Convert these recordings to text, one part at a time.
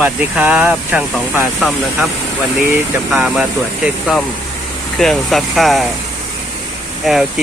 วัสดีครับ ช่างสองพาซ่อมนะครับ วันนี้จะพามาตรวจเช็คซ่อม เครื่องซักผ้า LG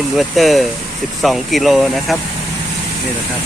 Inverter 12 กิโลนะครับ นี่นะครับ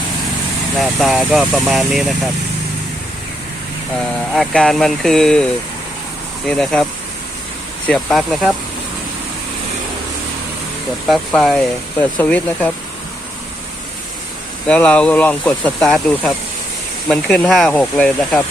หน้าตาก็ประมาณนี้นะครับอาอาการมันคือ นี่นะครับ เสียบปลั๊กนะครับ เสียบปลั๊กไฟเปิดสวิตช์นะครับ แล้วเราลองกดสตาร์ทดูครับ มันขึ้นห้าหกเลยนะครับ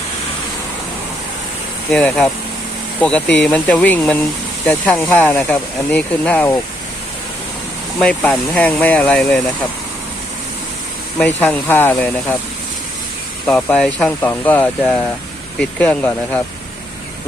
นี่นะครับ ปกติมันจะวิ่งมันจะช่างผ้านะครับ อันนี้ขึ้นห้าหกไม่ปั่นแห้งไม่อะไรเลยนะครับ ไม่ช่างผ้าเลยนะครับ ต่อไปช่างตองก็จะปิดเครื่องก่อนนะครับ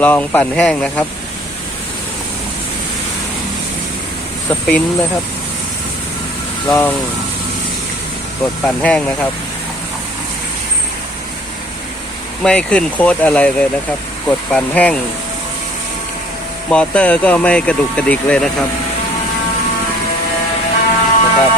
ลองปั่นแห้งนะครับ สปินนะครับ ลองกดปั่นแห้งนะครับ ไม่ขึ้นโค้ดอะไรเลยนะครับ กดปั่นแห้ง มอเตอร์ก็ไม่กระดุกกระดิกเลยนะครับนะครับ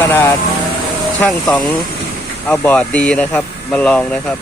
ขนาดช่างสองเอาบอร์ดดีนะครับ มาลองนะครับ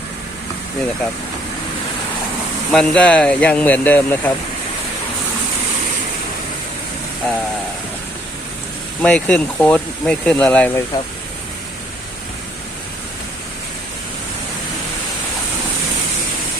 นี่นะครับ มันก็ยังเหมือนเดิมนะครับอ่าไม่ขึ้นโค้ดไม่ขึ้นอะไรเลยครับ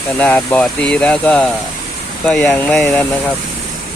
ขนาดบอดดีแล้วก็ก็ยังไม่นั่นนะครับ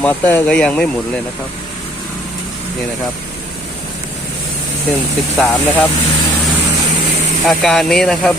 มอเตอร์ก็ยังไม่หมุนเลยนะครับ นี่นะครับถึงสิบสามนะครับ อาการนี้นะครับ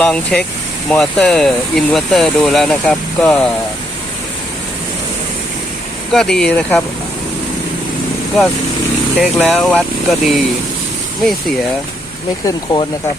ลองเช็คมอเตอร์อินเวอร์เตอร์ดูแล้วนะครับ ก็ ก็ดีนะครับ ก็เช็คแล้ววัดก็ดี ไม่เสียไม่ขึ้นโค้ดนะครับ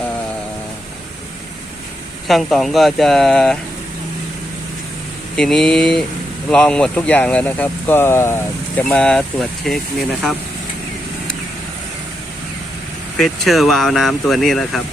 อ่า ช่างตองก็จะ ทีนี้ลองหมดทุกอย่างแล้วนะครับ ก็จะมาตรวจเช็คนี่นะครับเฟชเชอร์วาล์วน้ำตัวนี้นะครับ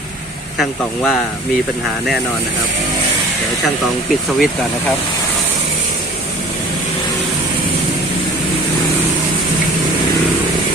ช่างตองว่ามีปัญหาแน่นอนนะครับ เดี๋ยวช่างตองปิดสวิตช์ก่อนนะครับ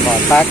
หมอดปลั๊ก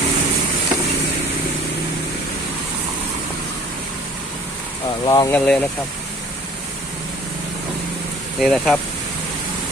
อา ลองกันเลยนะครับ นี่นะครับ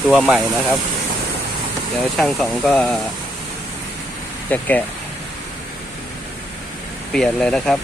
ตัวใหม่นะครับ เดี๋ยวช่างสองก็จะแกะ เปลี่ยนเลยนะครับ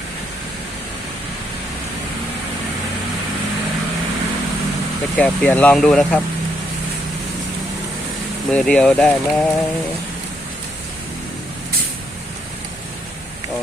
จะแกะเปลี่ยนลองดูนะครับ มือเดียวได้ไหมโอ้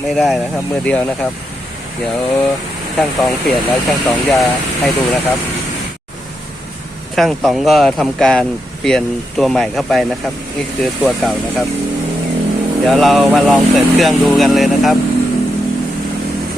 ไม่ได้นะครับ มือเดียวนะครับ เดี๋ยวช่างตองเปลี่ยนแล้วช่างตองจะให้ดูนะครับ ช่างตองก็ทำการเปลี่ยนตัวใหม่เข้าไปนะครับ นี่คือตัวเก่านะครับ เดี๋ยวเรามาลองเปิดเครื่องดูกันเลยนะครับ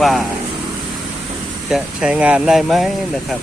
ว่าจะใช้งานได้ไหมนะครับ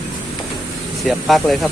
เสียบปลั๊กเลยครับ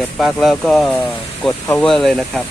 สียบปลั๊กแล้วก็กด power เลยนะครับ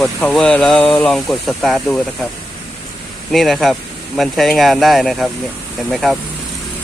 กด power แล้วลองกด start ดูนะครับ นี่นะครับ มันใช้งานได้นะครับเนี่ยเห็นไหมครับ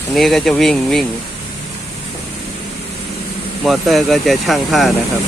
อันนี้ก็จะวิ่งวิ่ง มอเตอร์ก็จะช่างผ้านะครับ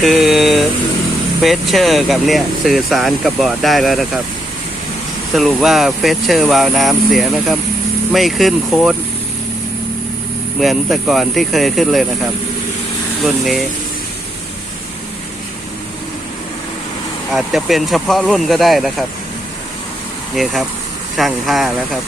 คือเฟสเชอร์กับเนี่ยสื่อสารกับบอร์ดได้แล้วนะครับ สรุปว่าเฟสเชอร์วาล์วน้ำเสียนะครับ ไม่ขึ้นโค้ด เหมือนแต่ก่อนที่เคยขึ้นเลยนะครับ รุ่นนี้ อาจจะเป็นเฉพาะรุ่นก็ได้นะครับ นี่ครับ ช่างผ้าแล้วครับ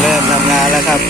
เริ่มทำงานแล้วครับ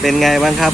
เป็นไงบ้างครับ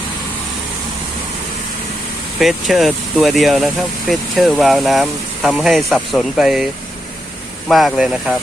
เฟสเชอร์ตัวเดียวนะครับเฟสเชอร์วาล์วน้ำทำให้สับสนไป มากเลยนะครับ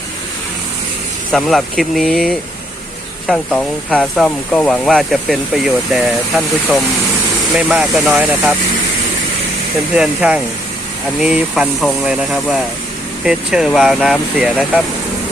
สำหรับคลิปนี้ช่างตองพาซ่อมก็หวังว่าจะเป็นประโยชน์แด่ท่านผู้ชมไม่มากก็น้อยนะครับ เพื่อนๆช่าง อันนี้ฟันธงเลยนะครับว่าเพชเชอร์วาล์วน้ำเสียนะครับ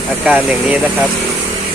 อาการอย่างนี้นะครับ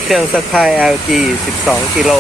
เครื่องซักผ้า LG 12 กิโล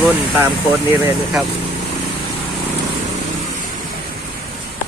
รุ่นตามโค้ดนี้เลยนะครับ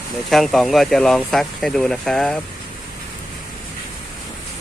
เดี๋ยวช่างตองก็จะลองซักให้ดูนะครับ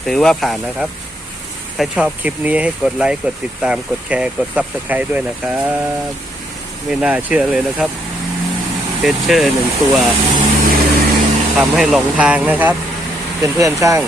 ถือว่าผ่านนะครับ ถ้าชอบคลิปนี้ให้กดไลค์ กดติดตาม กดแชร์ กดซับสไครต์ด้วยนะครับ ไม่น่าเชื่อเลยนะครับเทเชอร์หนึ่งตัวทำให้หลงทางนะครับเพื่อนๆช่าง